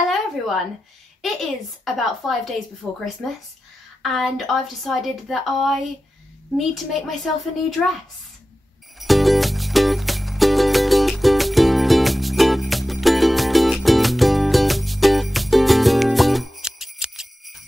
Hello everyone! It is about five days before Christmas and I've decided that I need to make myself a new dress.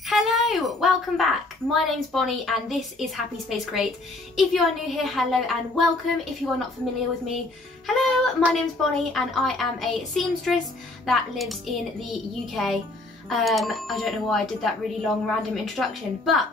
Hello, welcome back. My name's Bonnie and this is Happy Space Create. If you are new here, hello and welcome. If you are not familiar with me, hello, my name's Bonnie and I am a seamstress that lives in the UK. Um, I don't know why I did that really long random introduction, but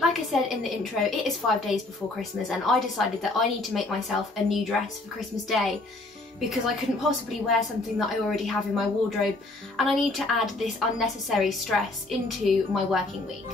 like I said in the intro, it is five days before Christmas and I decided that I need to make myself a new dress for Christmas Day because I couldn't possibly wear something that I already have in my wardrobe and I need to add this unnecessary stress into my working week.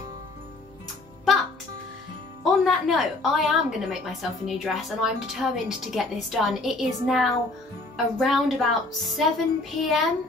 On that note, I am going to make myself a new dress and I'm determined to get this done. It is now around about 7pm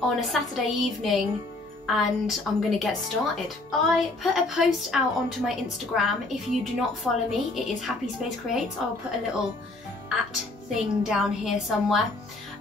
on a Saturday evening and I'm gonna get started. I put a post out onto my Instagram. If you do not follow me, it is Happy Space Creates. I'll put a little at thing down here somewhere.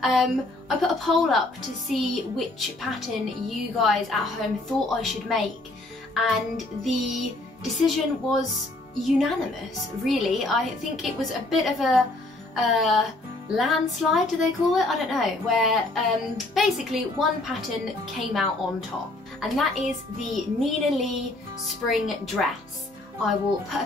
Um, I put a poll up to see which pattern you guys at home thought I should make and the decision was unanimous really. I think it was a bit of a uh, landslide do they call it? I don't know where um, basically one pattern came out on top and that is the Nina Lee spring dress. I will put a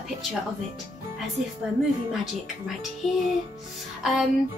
picture of it as if by movie magic right here. Um,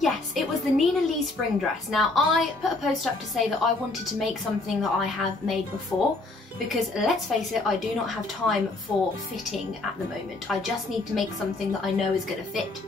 yes, it was the Nina Lee spring dress. Now I put a post up to say that I wanted to make something that I have made before because let's face it, I do not have time for fitting at the moment. I just need to make something that I know is going to fit.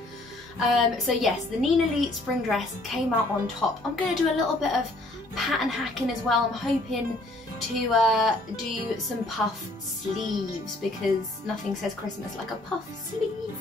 Um, so yes, the Nina Lee spring dress came out on top. I'm going to do a little bit of pattern hacking as well. I'm hoping to uh, do some puff sleeves because nothing says Christmas like a puff sleeve.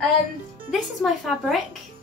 Um, this is my fabric.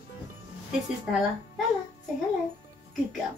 This is Bella. Bella, say hello. Good girl.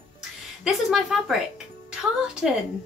This is my fabric. Tartan.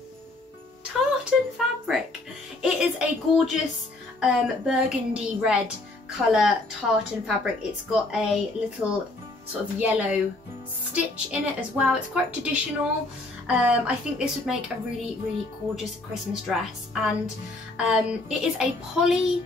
Tartan fabric. It is a gorgeous um, burgundy red colour tartan fabric. It's got a little sort of yellow stitch in it as well. It's quite traditional. Um, I think this would make a really, really gorgeous Christmas dress. And um, it is a poly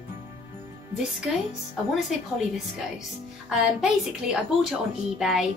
viscose. I want to say poly viscose. Um, basically, I bought it on eBay.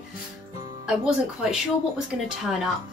I wasn't quite sure what was going to turn up.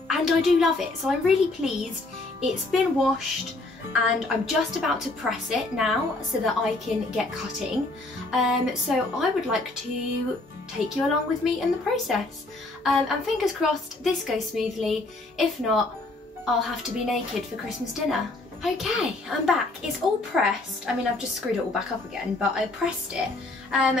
And I do love it. So I'm really pleased. It's been washed and I'm just about to press it now so that I can get cutting. Um, so I would like to take you along with me in the process. Um, and fingers crossed this goes smoothly. If not, I'll have to be naked for Christmas dinner. Okay, I'm back. It's all pressed. I mean, I've just screwed it all back up again, but I pressed it. Um,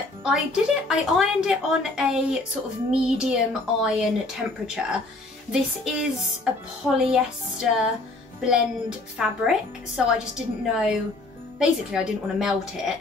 I did it, I ironed it on a sort of medium iron temperature. This is a polyester blend fabric, so I just didn't know, basically I didn't want to melt it.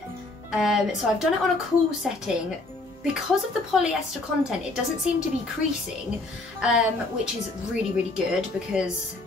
Um, so I've done it on a cool setting. Because of the polyester content, it doesn't seem to be creasing, um, which is really, really good because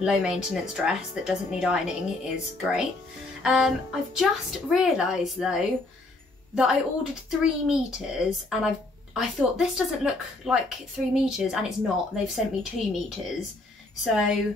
low maintenance dress that doesn't need ironing is great. Um, I've just realised though that I ordered three meters and I've I thought this doesn't look like three meters and it's not. They've sent me two meters. So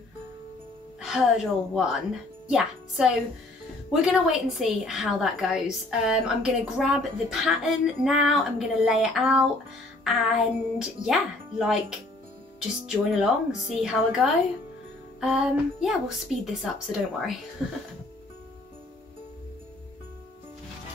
hurdle one. Yeah, so we're gonna wait and see how that goes. Um, I'm gonna grab the pattern now, I'm gonna lay it out, and yeah, like, just join along, see how I go. Um, yeah, we'll speed this up, so don't worry.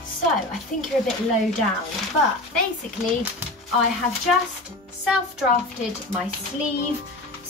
so, I think you're a bit low down, but basically, I have just self-drafted my sleeve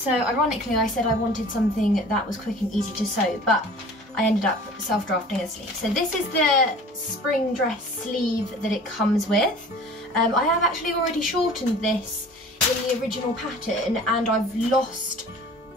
so ironically I said I wanted something that was quick and easy to sew, but I ended up self-drafting a sleeve. So this is the spring dress sleeve that it comes with. Um, I have actually already shortened this in the original pattern and I've lost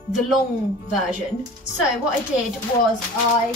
the long version. So what I did was I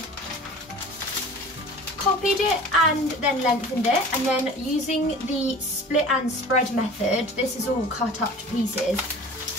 copied it and then lengthened it and then using the split and spread method, this is all cut up to pieces,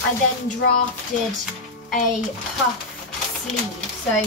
I then drafted a puff sleeve. So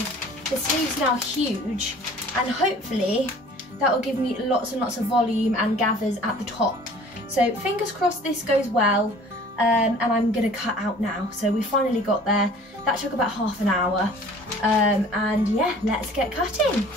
the sleeve's now huge and hopefully that will give me lots and lots of volume and gathers at the top. So fingers crossed this goes well. Um, and I'm gonna cut out now. So we finally got there. That took about half an hour. Um, and yeah, let's get cutting.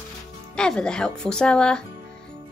Ever the helpful sewer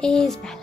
is Bella.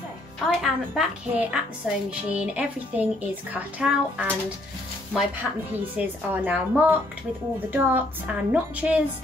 So, I am back here at the sewing machine. Everything is cut out and my pattern pieces are now marked with all the darts and notches.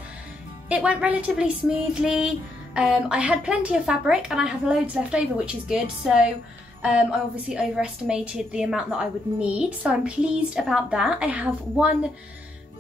It went relatively smoothly. Um, I had plenty of fabric and I have loads left over, which is good. So um, I obviously overestimated the amount that I would need. So I'm pleased about that. I have one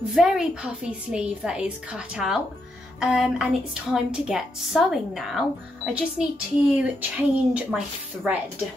very puffy sleeve that is cut out. Um, and it's time to get sewing now. I just need to change my thread.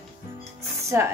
So,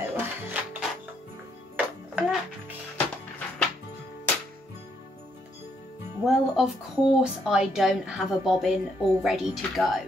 Well, of course I don't have a bobbin all ready to go.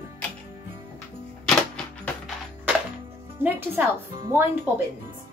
Note to self, wind bobbins.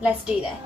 Let's do this.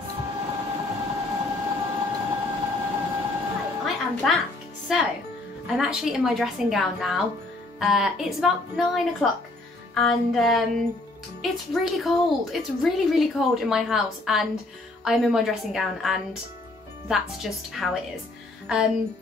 I am back. So, I'm actually in my dressing gown now. Uh, it's about nine o'clock and um, it's really cold. It's really, really cold in my house and I'm in my dressing gown and that's just how it is. Um,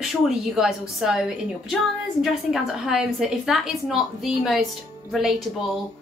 surely you guys sew in your pyjamas and dressing gowns at home, so if that is not the most relatable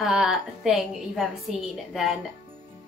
uh, thing you've ever seen, then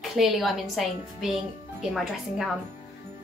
clearly I'm insane for being in my dressing gown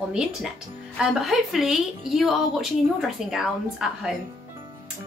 on the internet. Um, but hopefully you are watching in your dressing gowns at home.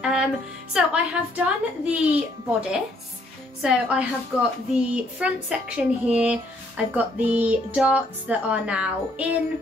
Um, so I have done the bodice. So I have got the front section here, I've got the darts that are now in,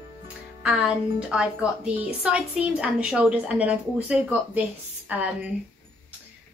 and I've got the side seams and the shoulders and then I've also got this um,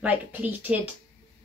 like pleated,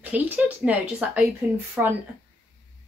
pleated? No, just like open front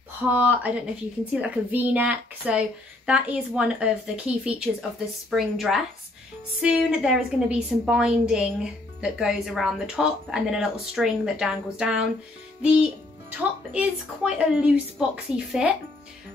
part. I don't know if you can see like a v-neck. So that is one of the key features of the spring dress. Soon there is going to be some binding that goes around the top and then a little string that dangles down. The top is quite a loose boxy fit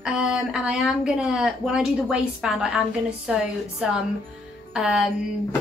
um, and I am gonna, when I do the waistband, I am gonna sew some, um,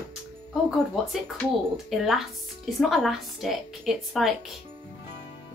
oh god, what's it called? Elast, it's not elastic, it's like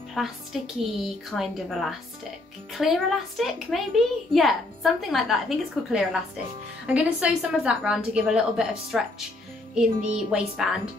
plasticky kind of elastic. Clear elastic, maybe? Yeah, something like that. I think it's called clear elastic. I'm gonna sew some of that round to give a little bit of stretch in the waistband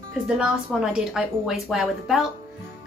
because the last one I did I always wear with a belt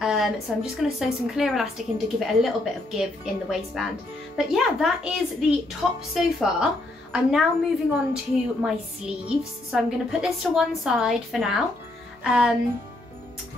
um, so I'm just going to sew some clear elastic in to give it a little bit of give in the waistband. But yeah, that is the top so far. I'm now moving on to my sleeves. So I'm going to put this to one side for now. Um,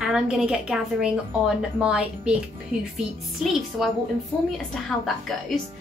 and I'm going to get gathering on my big poofy sleeve. So I will inform you as to how that goes.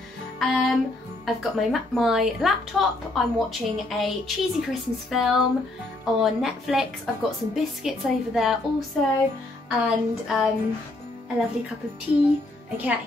Um, I've got my, my laptop, I'm watching a cheesy Christmas film on Netflix. I've got some biscuits over there also and um, a lovely cup of tea. Okay,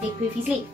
big poofy sleeve.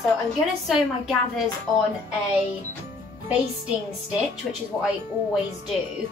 So I'm to sew my gathers on a basting stitch, which is what I always do.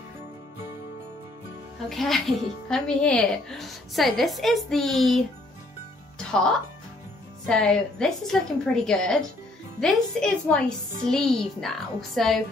Okay, over here. So this is the top. So this is looking pretty good. This is my sleeve now. So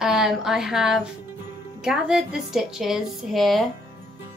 um, I have gathered the stitches here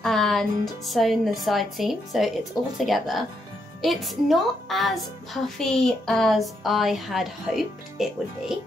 and sewn the side seam so it's all together. It's not as puffy as I had hoped it would be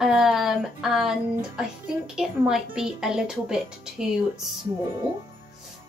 um, and I think it might be a little bit too small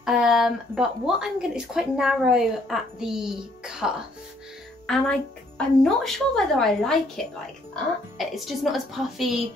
um, but what I'm gonna, it's quite narrow at the cuff and I, I'm not sure whether I like it like that. It's just not as puffy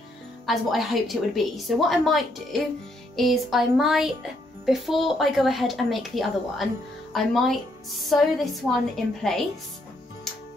as what I hoped it would be. So what I might do is I might, before I go ahead and make the other one, I might sew this one in place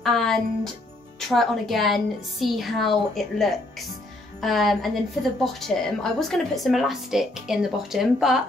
and try it on again, see how it looks. Um, and then for the bottom, I was going to put some elastic in the bottom, but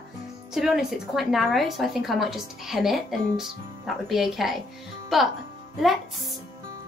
to be honest, it's quite narrow, so I think I might just hem it and that would be okay. But let's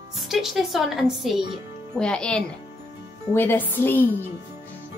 stitch this on and see. We're in with a sleeve.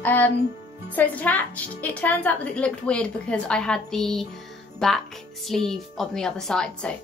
Um, so it's attached. It turns out that it looked weird because I had the back sleeve on the other side. So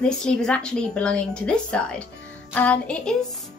this sleeve is actually belonging to this side and it is,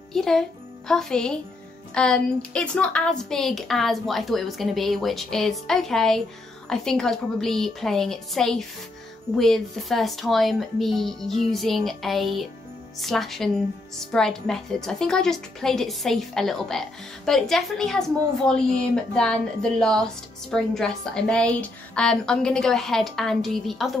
you know, puffy. Um, it's not as big as what I thought it was going to be, which is okay. I think I was probably playing it safe with the first time me using a slash and spread methods. I think I just played it safe a little bit, but it definitely has more volume than the last spring dress that I made. Um, I'm gonna go ahead and do the other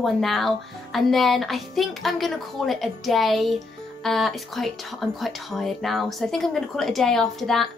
one now, and then I think I'm gonna call it a day. Uh, it's quite, I'm quite tired now, so I think I'm gonna call it a day after that,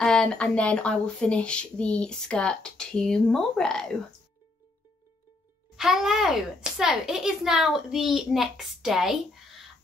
um, and then I will finish the skirt tomorrow. Hello, so it is now the next day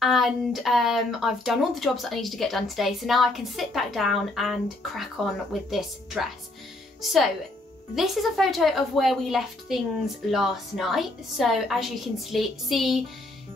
and um, I've done all the jobs that I needed to get done today so now I can sit back down and crack on with this dress. So this is a photo of where we left things last night so as you can see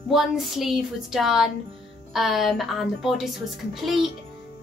one sleeve was done um, and the bodice was complete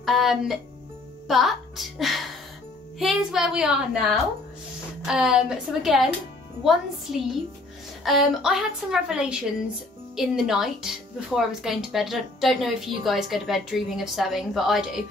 um, but here's where we are now. Um, so again one sleeve. Um, I had some revelations in the night before I was going to bed. I don't, know if you guys go to bed dreaming of sewing, but I do.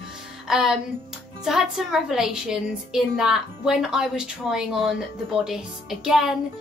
Um, so I had some revelations in that when I was trying on the bodice again,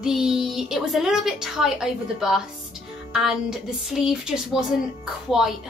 the it was a little bit tight over the bust and the sleeve just wasn't quite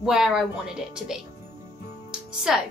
where I wanted it to be. So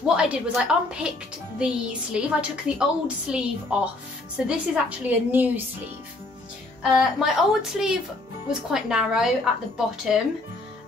what I did was I unpicked the sleeve, I took the old sleeve off. So this is actually a new sleeve. Uh, my old sleeve was quite narrow at the bottom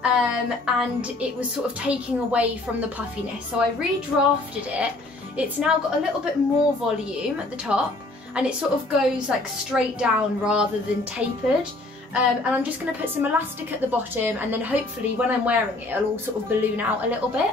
um, and it was sort of taking away from the puffiness. So I redrafted it. It's now got a little bit more volume at the top and it sort of goes like straight down rather than tapered. Um, and I'm just going to put some elastic at the bottom and then hopefully when I'm wearing it it'll all sort of balloon out a little bit.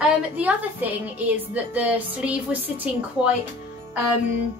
Um, the other thing is that the sleeve was sitting quite um,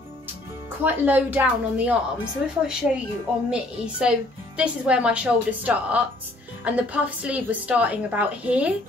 quite low down on the arm. So if I show you on me, so this is where my shoulder starts and the puff sleeve was starting about here.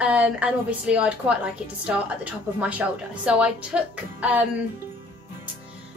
Um, and obviously I'd quite like it to start at the top of my shoulder. So I took um,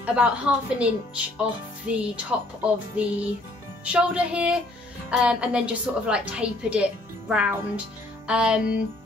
about half an inch off the top of the shoulder here um, and then just sort of like tapered it round. Um,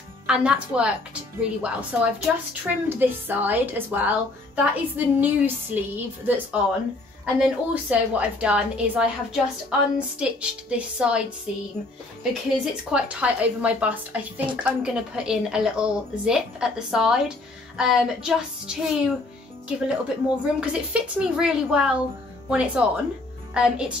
and that's worked really well. So I've just trimmed this side as well. That is the new sleeve that's on. And then also what I've done is I have just unstitched this side seam because it's quite tight over my bust. I think I'm gonna put in a little zip at the side um, just to give a little bit more room because it fits me really well when it's on. Um, it's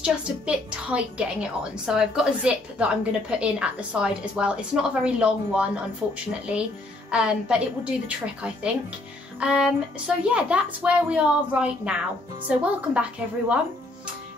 just a bit tight getting it on. So I've got a zip that I'm going to put in at the side as well. It's not a very long one, unfortunately, um, but it will do the trick, I think. Um, so yeah, that's where we are right now. So welcome back, everyone.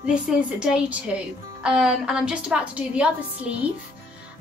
This is day two, um, and I'm just about to do the other sleeve.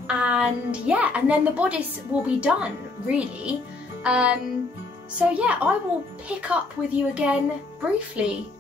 And yeah, and then the bodice will be done, really. Um, so yeah, I will pick up with you again briefly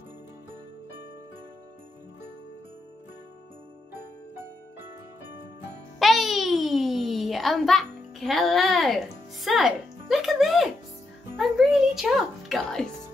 I'm back. Hello. So, look at this. I'm really chuffed, guys.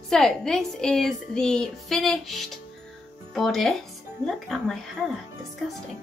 So, this is the finished bodice. Look at my hair, disgusting.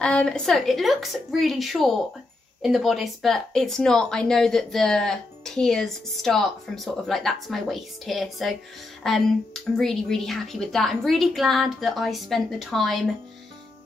Um, so, it looks really short in the bodice, but it's not. I know that the tiers start from sort of like that's my waist here. So, um, I'm really, really happy with that. I'm really glad that I spent the time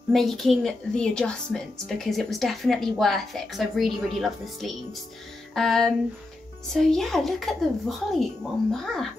making the adjustments because it was definitely worth it because I really, really love the sleeves. Um, so yeah, look at the volume on that.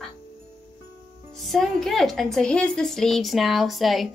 So good. And so here's the sleeves now. So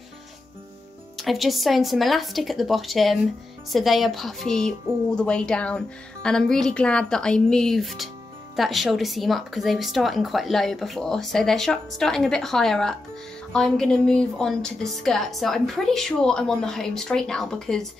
I've just sewn some elastic at the bottom so they are puffy all the way down. And I'm really glad that I moved that shoulder seam up because they were starting quite low before. So they're starting a bit higher up I'm gonna move on to the skirt. So I'm pretty sure I'm on the home straight now because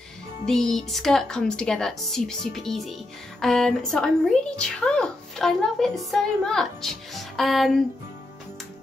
the skirt comes together super, super easy. Um, so I'm really chuffed. I love it so much. Um,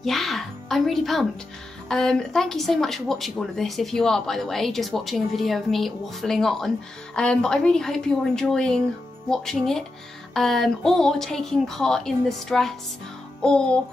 yeah, I'm really pumped. Um, thank you so much for watching all of this, if you are, by the way, just watching a video of me waffling on. Um, but I really hope you're enjoying watching it um, or taking part in the stress or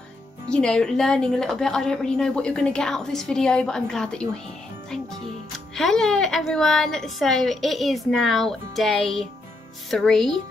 you know, learning a little bit. I don't really know what you're going to get out of this video, but I'm glad that you're here. Thank you. Hello everyone. So it is now day three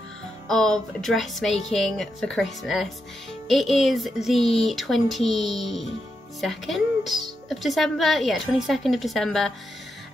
of dressmaking for Christmas. It is the 22nd of December. Yeah, 22nd of December.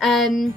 Um,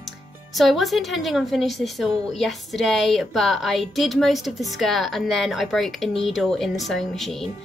so I was intending on finish this all yesterday, but I did most of the skirt and then I broke a needle in the sewing machine.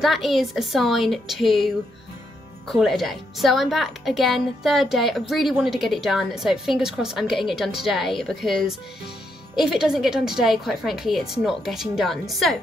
That is a sign to call it a day. So I'm back again, third day. I really wanted to get it done, so fingers crossed I'm getting it done today because if it doesn't get done today, quite frankly, it's not getting done. So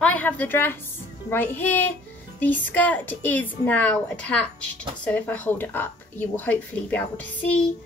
I have the dress right here. The skirt is now attached, so if I hold it up, you will hopefully be able to see.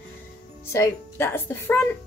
So that's the front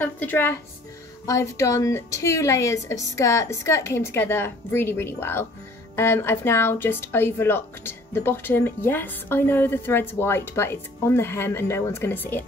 of the dress. I've done two layers of skirt. The skirt came together really, really well. Um, I've now just overlocked the bottom. Yes, I know the thread's white, but it's on the hem and no one's going to see it.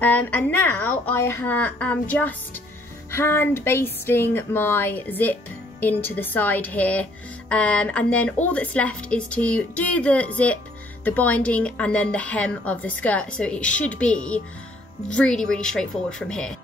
Um, and now I am just hand basting my zip into the side here. Um, and then all that's left is to do the zip, the binding, and then the hem of the skirt. So it should be really, really straightforward from here.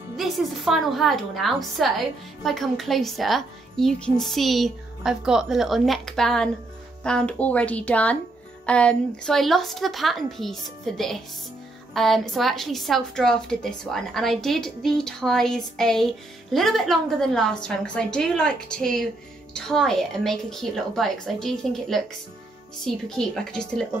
this is the final hurdle now. So if I come closer, you can see I've got the little neckband band band already done. Um, so I lost the pattern piece for this. Um, so I actually self-drafted this one and I did the ties a little bit longer than last time because I do like to tie it and make a cute little bow because I do think it looks super cute, like just a little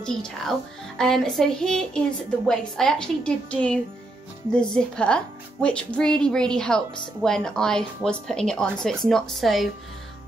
detail. Um, so here is the waist. I actually did do the zipper, which really, really helps when I was putting it on. So it's not so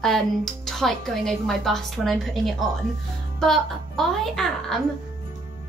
um, tight going over my bust when I'm putting it on. But I am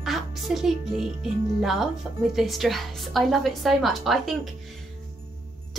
absolutely in love with this dress. I love it so much. I think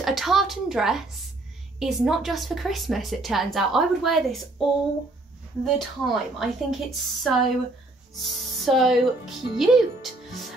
a tartan dress is not just for Christmas, it turns out. I would wear this all the time. I think it's so, so cute.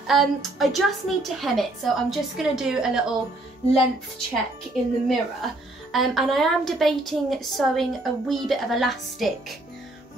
Um, I just need to hem it, so I'm just to do a little length check in the mirror. Um, and I am debating sewing a wee bit of elastic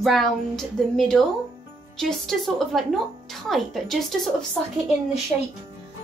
round the middle, just to sort of like, not tight, but just to sort of suck it in the shape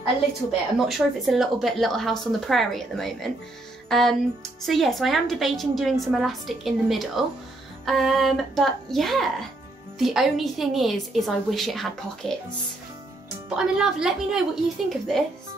a little bit. I'm not sure if it's a little bit Little House on the Prairie at the moment. Um, so yeah, so I am debating doing some elastic in the middle. Um, but yeah, the only thing is, is I wish it had pockets. But I'm in love. Let me know what you think of this.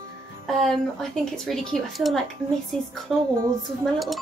Um, I think it's really cute. I feel like Mrs. Claus with my little,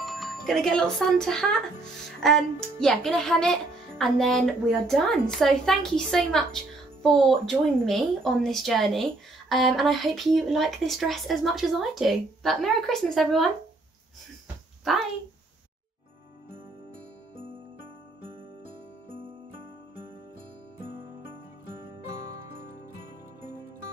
gonna get a little Santa hat. Um, yeah, gonna hem it and then we are done. So thank you so much for joining me on this journey. Um, and I hope you like this dress as much as I do. But Merry Christmas, everyone. Bye.